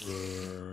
Uh...